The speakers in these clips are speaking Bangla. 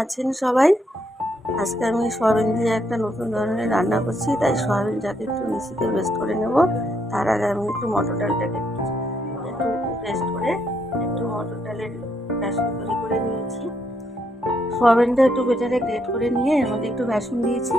আছেন সবাই। আজকে আমি সয়াবিন দিয়ে একটা নতুন ধরনের রান্না করছি, তাই সয়াবিনটাকে একটু মিক্সিতে পেস্ট করে নেব। তার আগে আমি একটু মটর ডালটাকে একটু পেস্ট করে একটু মটর ডালের বেসন তৈরি করে নিয়েছি। সয়াবিনটা একটু বেটারে গ্রেট করে নিয়ে এর মধ্যে একটু বেসন দিয়েছি,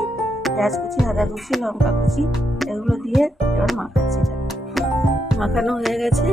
পেঁয়াজ কুচি, আদা কুচি, লঙ্কা কুচি, এগুলো দিয়ে এবার মাখাচ্ছি। মাখানো হয়ে গেছে,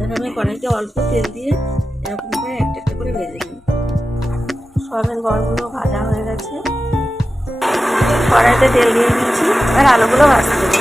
এবার আমি কড়াইতে অল্প তেল দিয়ে এরকম করে একটা একটা করে ভেজে নিই সয়াবিন বড়গুলো ভাজা হয়ে গেছে। কড়াইতে তেল দিয়ে দিয়েছি, এবার আলুগুলো ভাজতে দেবো।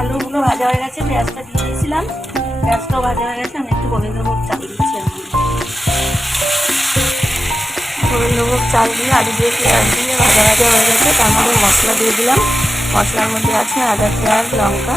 আলুগুলো ভাজা হয়ে গেছে, পেঁয়াজটা দিয়ে দিয়েছিলাম। পেঁয়াজটাও ভাজা হয়ে গেছে, আমি একটু গোবিন্দভোগ চাল দিচ্ছি। গোবিন্দভোগ চাল দিয়ে আলু দিয়ে পেঁয়াজ দিয়ে ভাজা ভাজা হয়ে গেছে, তার মধ্যে মশলা দিয়ে দিলাম। মশলার মধ্যে আছে আদা, পেঁয়াজ, লঙ্কা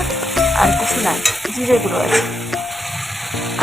আর কিছু নাই, জিরে গুঁড়ো আছে।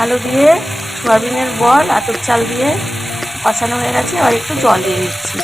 আলু দিয়ে সয়াবিনের বল আতর চাল দিয়ে কষানো হয়ে গেছে আর একটু জল দিয়ে দিচ্ছি।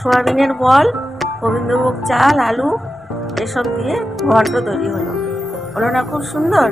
সোয়াবিনের বল, গোবিন্দভোগ চাল, আলু, এসব দিয়ে ঘন্ট তৈরি হলো। হলো না খুব সুন্দর?